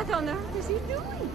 What on earth is he doing?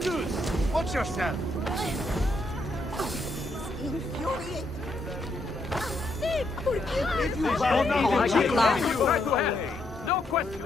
Dude, watch yourself! Infuriating. If you bow down, I my will you right to hell! No question!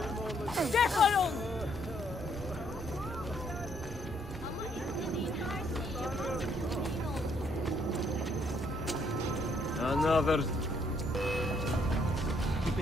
Another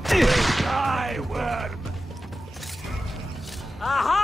Die, worm! Aha!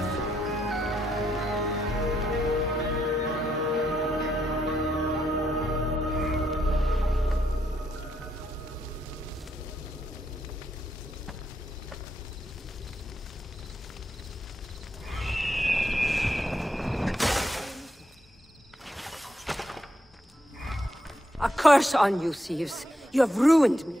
Curse on you, thieves. You have ruined me.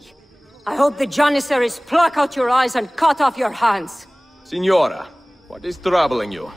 I hope the Janissaries pluck out your eyes and cut off your hands. Signora, what is troubling you?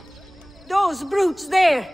Those brutes there!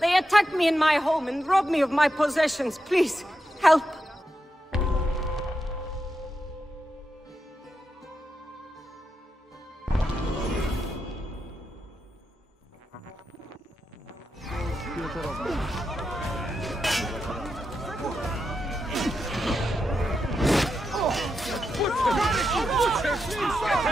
They attacked me in my home and robbed me of my possessions. Please, help.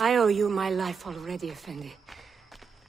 I owe you my life already, Effendi.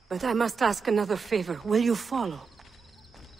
But I must ask another favor. Will you follow?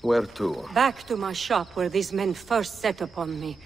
Where to? Back to my shop where these men first set upon me.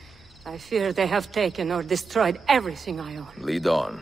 I fear they have taken or destroyed everything I own. Lead on.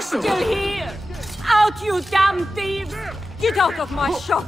Are still here! Out, you damn thieves! Get out of my shop!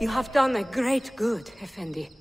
You have done a great good, Effendi.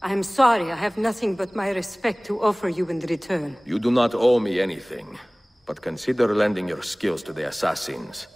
I am sorry, I have nothing but my respect to offer you in return. You do not owe me anything, but consider lending your skills to the assassins.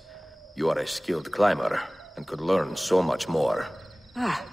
You are a skilled climber, and could learn so much more. Ah.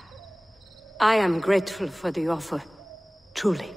I am grateful for the offer. Truly.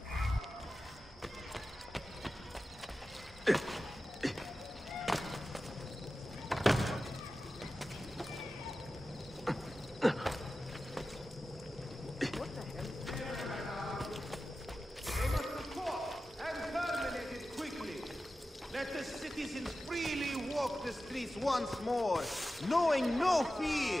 The streets once more, knowing no fear.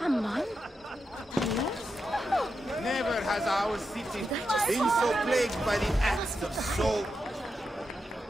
Amman? Never has our city been so plagued by the acts of soul.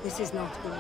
This is not good.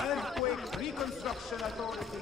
Earthquake Reconstruction Authority.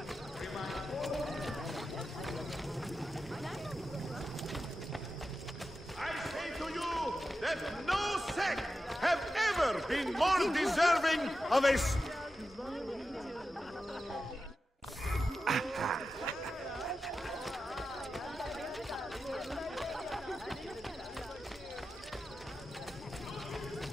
I say to you that no sect have ever been more deserving of a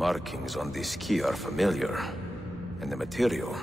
markings on this key are familiar. And the material,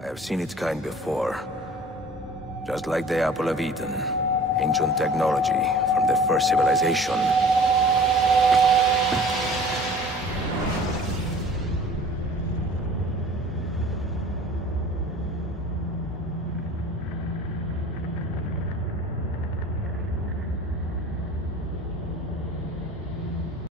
I have seen its kind before. Just like the Apple of Eden. Ancient technology from the first civilization.